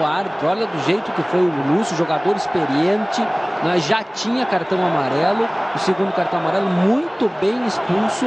árbitro, olha do jeito que foi o Lúcio, jogador experiente, né, já tinha cartão amarelo, o segundo cartão amarelo, muito bem expulso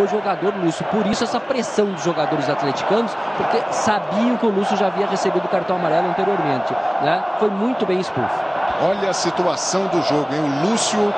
o jogador Lúcio. Por isso essa pressão dos jogadores atleticanos, porque sabiam que o Lúcio já havia recebido o cartão amarelo anteriormente. Né? Foi muito bem expulso. Olha a situação do jogo, hein? O Lúcio,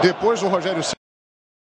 depois do Rogério